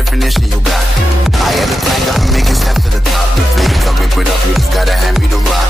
definition you got. I had a plan, I'm making steps to the top. The fleet, I whip it up, you just gotta hand me the rock.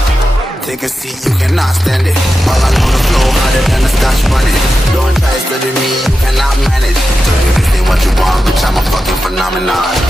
Take a seat, you cannot stand it. All I know the flow harder than the scotch running. Don't try studying me, you cannot manage. Tell me this ain't what you want, bitch, I'm a fucking phenomenon.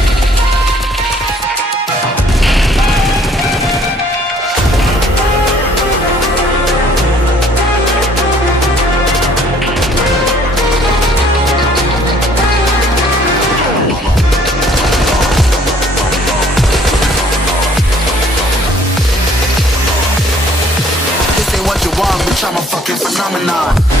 I'm a fucking phenomenon.